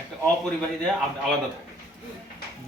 একটা অপরিবাহী আলাদা থাকে।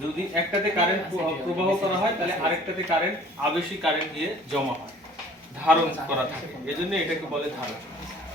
যদি একটাতে কারেন্ট প্রবাহ করা হয়, তাহলে আরেকটাতে কারেন্ট কারেন্ট দিয়ে জমা হয়। ধারণ করা থাকে। এটাকে বলে ধারণ।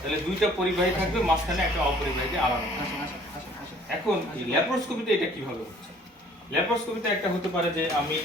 তাহলে দুইটা পরিবাহী থাকবে, মাঝখানে একটা অপরিবাহী দিয়ে আলাদা। এখন ল্যাপ্রোস্কোপিতে এটা কীভাবে হচ্ছে? ল্যাপ্রোস্কোপিতে একটা হতে পারে যে আমি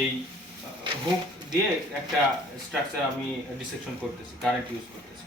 এই হুক দিয়ে একটা স্ট্রাকচার আমি ডিসেকশন করতেছি কারেন্ট ইউজ করতেছি।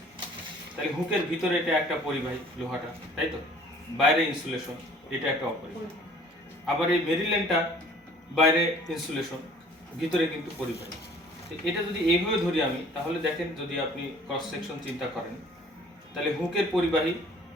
তাহলে হুকের ভিতরে এটা একটা পরিবাহী, লোহাটা, তাই তো? বাইরে ইনসুলেশন এটা একটা অপরিবাহী আবার এই মেরিল্যান্ডটা বাইরে ইনসুলেশন ভিতরে কিন্তু পরিবাহী। তো এটা যদি এইভাবে ধরি আমি তাহলে দেখেন যদি আপনি ক্রস সেকশন চিন্তা করেন তাহলে হুকের পরিবাহী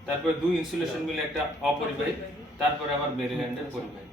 তারপরে দুই ইনসুলেশন মিলে একটা অপরিবাহী তারপরে আবার মেরিল্যান্ডের পরিবাহী।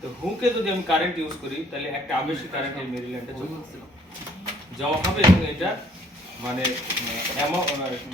তো হুকে যদি আমি কারেন্ট ইউজ করি তাহলে একটা আবেশী কারেন্ট এই মেরিল্যান্ডে। জমা হবে এবং এটা মানে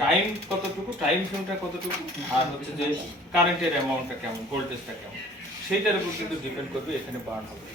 টাইম কতটুকু টাইম ফ্রেমটা কতটুকু আর হচ্ছে যে কারেন্টের অ্যামাউন্টটা কেমন ভোল্টেজটা কেমন সেইটার উপর কিন্তু ডিপেন্ড করবে এখানে বার্ন হবে।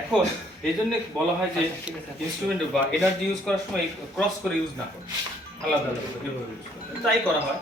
এখন এই জন্য বলা হয় যে ইনস্ট্রুমেন্ট বা এনার্জি ইউজ করার সময় ক্রস করে ইউজ না করে। আলাদা আলাদা। তাই করা হয়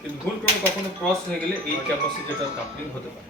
কিন্তু ভুল ক্রমে কখনো ক্রস হয়ে গেলে এই ক্যাপাসিটেটর কাপলিং হতে পারে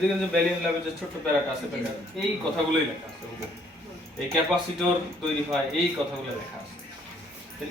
দেখেন যে ব্যালিয়ন ল্যাবের যে ছোট্ট প্যারাটা আছে এই কথাগুলোই লেখা আছে। এই ক্যাপাসিটর তৈরি হয় এই কথাগুলো লেখা আছে।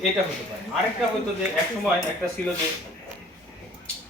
এটা হতে পারে। আরেকটা হয়তো যে এক সময় একটা ছিল যে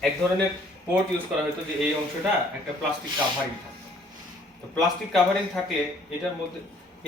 এক ধরনের পোর্ট ইউজ করা হতো যে এই অংশটা একটা প্লাস্টিক কাভারিং থাকে। তো প্লাস্টিক কাভারিং থাকলে এটার মধ্যে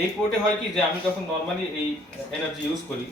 এই পোর্টে হয় কি যে আমি যখন নর্মালি এই এনার্জি ইউজ করি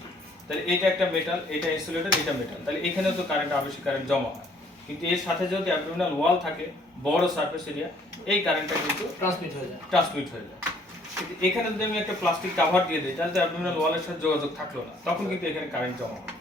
তাহলে এটা একটা মেটাল এটা ইনসুলেটর এটা মেটাল তাহলে এখানেও তো কারেন্ট আবেশী কারেন্ট জমা হয়। কিন্তু এর সাথে যদি অ্যাবডোমিনাল ওয়াল থাকে বড় সারফেস এরিয়া এই কারেন্টটা কিন্তু ট্রান্সমিট হয়ে যায়। ট্রান্সমিট হয়ে যায়। এখানে যদি আমি একটা প্লাস্টিক কাভার দিয়ে দিই, তাহলে অ্যাবডোমিনাল ওয়ালের সাথে যোগাযোগ থাকল না। তখন কিন্তু এখানে কারেন্ট জমা হবে।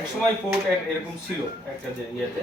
এক সময় পোর্ট এরকম ছিল একটা যে ইয়েতে,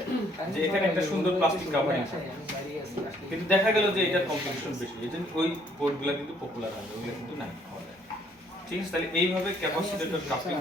যে এখানে একটা সুন্দর প্লাস্টিক কিন্তু দেখা গেল যে কম্পিটিশন বেশি। এই জন্য ওই বোর্ডগুলো কিন্তু পপুলার ওগুলো কিন্তু নাই ঠিক আছে, তাহলে এইভাবে ক্যাপাসিটেটর কাপলিং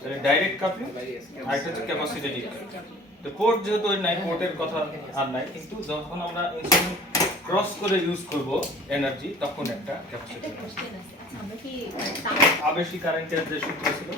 তাহলে ডাইরেক্ট কাপলিং আর একটা হচ্ছে ক্যাপাসিটেটিভ তো পোর্ট যেহেতু নাই পোর্টের কথা আর নাই, কিন্তু যখন আমরা ক্রস করে ইউজ করব এনার্জি তখন একটা ক্যাপাসিটেটর আমরা কি আবেশী কারেন্টের যে সূত্র ছিল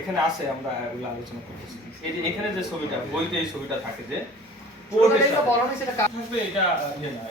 এখানে আছে আমরা এগুলো আলোচনা করতেছি। এই যে এখানে যে ছবিটা বইতে এই ছবিটা থাকে যে থাকবে এটা ইয়ে না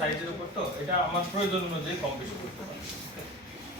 সাইজের উপর তো এটা আমার প্রয়োজন অনুযায়ী কম বেশি করতে পারি।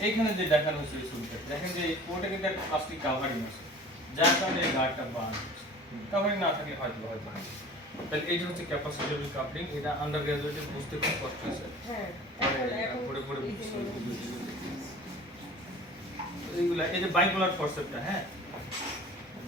এইখানে যে দেখানো হচ্ছে এই ছবিটা দেখেন যে এই পোর্টে কিন্তু একটা প্লাস্টিক কাভারিং আছে যার কারণে এই গার্ডটা বান কাভারিং না থাকলে হয়তো হয়তো। তাহলে এইটা হচ্ছে ক্যাপাসিটিভ কাপলিং এটা আন্ডার গ্রাজুয়েটে বুঝতে খুব কষ্ট হয়েছে হ্যাঁ, পরে পরে বুঝতে এইগুলা এই যে বাইপোলার ফরসেপ্টটা হ্যাঁ?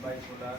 বাইপোলার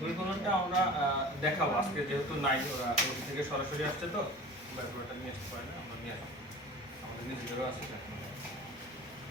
বাইপোলারটা আমরা দেখাবো। আজকে যেহেতু নাই ওরা ওটি থেকে সরাসরি আসছে তো বাইপোলারটা নিয়ে আসতে পারে না আমরা নিয়ে আসব। আমাদের নিজেদেরও আছে।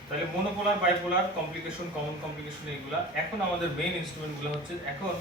তাহলে monopolar bipolar complication common complication এইগুলা এখন আমাদের মেইন ইনস্ট্রুমেন্টগুলো হচ্ছে এখন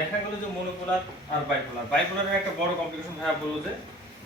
দেখা গেল যে মনোপোলার আর বাইপোলার বাইপোলারের একটা বড় কমপ্লিকেশন ভাইয়া বলল যে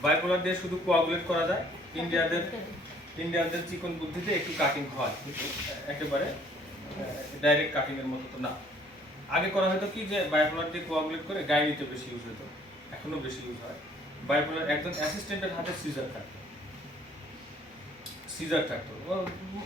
বাইপোলার দিয়ে শুধু কোয়াগুলেট করা যায়, ইন্ডিয়াদের ইন্ডিয়ানদের চিকন বুদ্ধিতে একটু কাটিং হয়। কিন্তু একেবারে ডাইরেক্ট কাটিং এর মতো তো না। আগে করা হয়তো কি যে বাইপোলার দিয়ে কোয়াগুলেট করে গাইনিতে বেশি ইউজ হতো। এখনও বেশি ইউজ হয়। বাইপোলার একজন অ্যাসিস্ট্যান্টের হাতে সিজার থাকে সিজার থাকতো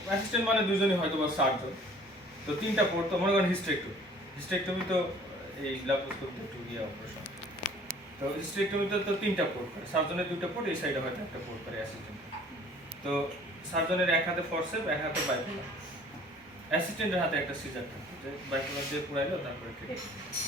অ্যাসিস্ট্যান্ট মানে দুজনই হয়তো বা সার্জন তো তিনটা পড়তো, মনে করেন হিস্ট্রেক্টমি হিস্ট্রেক্টমি তো এই ল্যাপ্রোস্কোপি একটু ইয়ে অপারেশন তো হিস্ট্রেক্টমিতে তো তিনটা পোর্ট করে সার্জনের দুইটা পোর্ট এই সাইডে হয়তো একটা পোর্ট করে অ্যাসিস্ট্যান্ট তো সার্জনের এক হাতে ফরসেপ এক হাতে বাইপোলার অ্যাসিস্ট্যান্টের হাতে একটা সিজার থাকতো যে বাইপোলার দিয়ে পুরাইলো তারপরে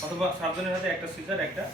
অথবা সার্জনের হাতে একটা সিজার একটা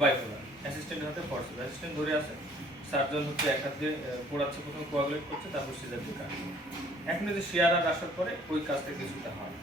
বাইপোলার অ্যাসিস্ট্যান্টের হাতে ফরসেপ অ্যাসিস্ট্যান্ট ধরে আছে। সার্জন হচ্ছে এক হাত দিয়ে পোড়াচ্ছে প্রথমে কোয়াগুলেট করছে, তারপর সিজার দিয়ে এখন যদি যে শেয়ারার আসার পরে ওই কাজটা কিছুটা হয়।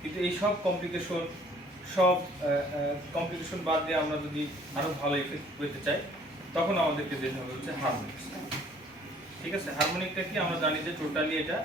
কিন্তু এই সব কমপ্লিকেশন সব কমপ্লিকেশন বাদ দিয়ে আমরা যদি আরও ভালো ইফেক্ট পেতে চাই, তখন আমাদেরকে যেতে হবে হচ্ছে হারমোনিক্স ঠিক আছে? হারমোনিকটা কি? আমরা জানি যে টোটালি এটা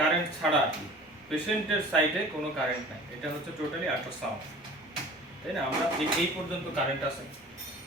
কারেন্ট ছাড়া আর কি। পেশেন্টের সাইডে কোনো কারেন্ট নাই। এটা হচ্ছে টোটালি আল্ট্রাসাউন্ড তাই না? আমরা এই পর্যন্ত কারেন্ট আছে।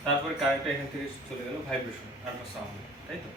তারপরে কারেন্টটা এখান থেকে চলে গেল ভাইব্রেশন আল্ট্রাসাউন্ড তাই তো?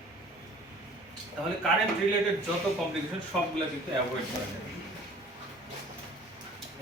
তাহলে কারেন্ট রিলেটেড যত কমপ্লিকেশন সবগুলো কিন্তু অ্যাভয়েড করা যায়।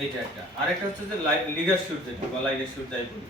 এইটা একটা। আরেকটা হচ্ছে যে লিগার শুট যেটা বা লাইগার শুট যাই বলি।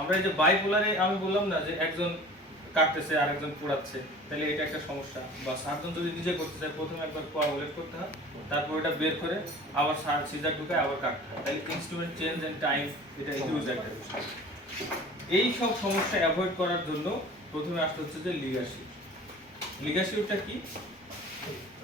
আমরা এই যে বাইপোলারে আমি বললাম না যে একজন কাটতেছে আরেকজন পোড়াচ্ছে তাহলে এটা একটা সমস্যা। বা সার্জন যদি নিজে করতে চায় প্রথমে একবার কোয়াগুলেট করতে হয় তারপর এটা বের করে আবার সিজার ঢুকে আবার কাটতে হয়। তাহলে ইনস্ট্রুমেন্ট চেঞ্জ এন্ড টাইম এটা হিউজ একটা বিষয়। এই সব সমস্যা অ্যাভয়েড করার জন্য প্রথমে আসতে হচ্ছে যে লিগাসি লিগাসিটা কি?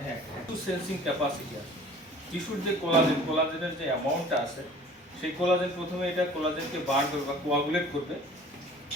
হ্যাঁ একটু সেন্সিং ক্যাপাসিটি আছে। টিস্যুর যে কোলাজেন কোলাজেনের যে অ্যামাউন্টটা আছে, সেই কোলাজেন প্রথমে এটা কোলাজেনকে বার করবে বা কোয়াগুলেট করবে।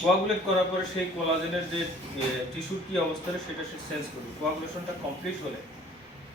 কোয়াগুলেট করার পরে সেই কোলাজেনের যে টিস্যুর কি অবস্থা রয়েছে সেটা সে সেন্স করবে। কোয়াগুলেশনটা কমপ্লিট হলে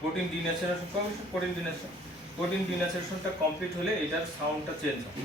প্রোটিন ডিনেচারেশন প্রোটিন ডিনেশন প্রোটিন ডিনেচারেশনটা কমপ্লিট হলে এটার সাউন্ডটা চেঞ্জ হবে।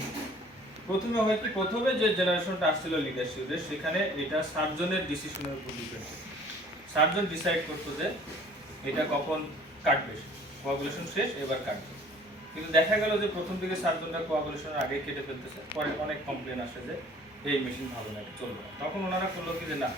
প্রথমে হয় কি? প্রথমে যে জেনারেশনটা আসছিল লিগাসিউরের সেখানে এটা সার্জনের ডিসিশনের উপর ডিপেন্ড সার্জন ডিসাইড করতো যে এটা কখন কাটবে কোয়াগুলেশন শেষ, এবার কাটবে। কিন্তু দেখা গেল যে প্রথম দিকে সার্জনটা কোয়াগুলেশনের আগে কেটে ফেলতেছে, পরে অনেক কমপ্লেন আসে যে এই মেশিন ভালো লাগে চলবে না। তখন ওনারা করল কি যে না,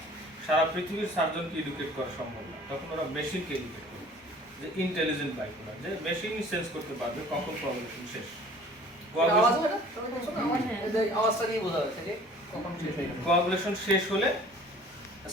সারা পৃথিবীর সার্জনকে এডুকেট করা সম্ভব না। তখন ওরা মেশিনকে এডুকেট করল। যে ইন্টেলিজেন্ট বাইক যে মেশিন সেন্স করতে পারবে কখন কোয়াগুলেশন শেষ। কোয়াগুলেশন হয়। শেষ হয়ে গেছে। কোয়াগুলেশন শেষ হলে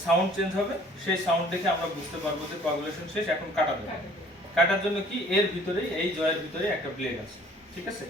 সাউন্ড চেঞ্জ হবে। সেই সাউন্ড দেখে আমরা বুঝতে পারব যে কোয়াগুলেশন শেষ এখন কাটা যাবে কাটার জন্য। কি? এর ভিতরেই এই জয়ের ভিতরে একটা ব্লেড আছে। ঠিক আছে?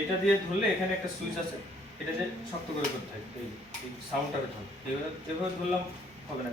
এটা দিয়ে ধরলে এখানে একটা সুইচ আছে। এটা যে শক্ত করে ধরতে হবে এই এই সাউন্ডটা ধরতে হবে এভাবে এভাবে ধরলাম হবে না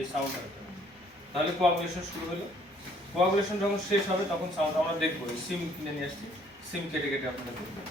এই সাউন্ডটা হবে তাহলে কোয়াগুলেশন শুরু হলো। কোয়াগুলেশন যখন শেষ হবে তখন সাউন্ড আমরা দেখব। সিম কিনে নিয়ে আসছি। সিম কেটে কেটে আপনারা দেখবেন।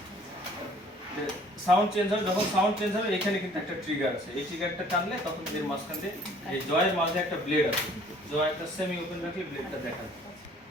সাউন্ড চেঞ্জ হবে যখন সাউন্ড চেঞ্জ হবে এখানে কিন্তু একটা ট্রিগার আছে। এই ট্রিগারটা টানলে তখন এর মাঝখান দিয়ে এই জয়ের মাঝে একটা ব্লেড আছে। জয় একটা সেমি ওপেন রাখলে ব্লেডটা দেখা যায়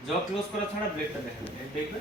জ ক্লোজ করা ছাড়া ব্লেডটা দেখা যায় দেখবেন দেখবে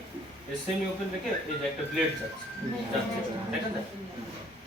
এই সেমি ওপেন রেখে এই যে একটা ব্লেড যাচ্ছে। যাচ্ছে। দেখা যায়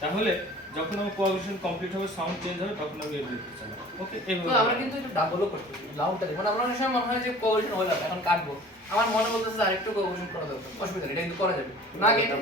তাহলে যখন আমার কোয়ালিশন কমপ্লিট হবে সাউন্ড চেঞ্জ হবে তখন আমি এই ব্লেডটা চালাবো ওকে তো আমরা কিন্তু একটু ডাবলও করতে পারি লাউডটা মানে আমরা অনেক সময় মনে হয় যে কোঅপারেশন হয়ে যাবে এখন কাটবো। আমার মনে বলতেছে আর একটু কোঅপারেশন করা দরকার অসুবিধা নেই এটা কিন্তু করা যাবে। না কেটে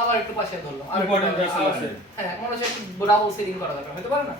আবার একটু পাশে ধরলাম আর Important আছে। হ্যাঁ মনে হচ্ছে একটু ডাবল সেটিং করা দরকার হতে পারে না?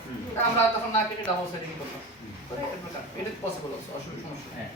আমরা তখন না কেটে ডাবল সেটিং করলাম। করে একটু এটা পসিবল আছে অসুবিধা সমস্যা হ্যাঁ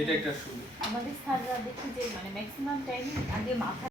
এটা একটা সুবিধা। আমাদের স্যাররা দেখি যে মানে ম্যাক্সিমাম টাইম আগে মাথা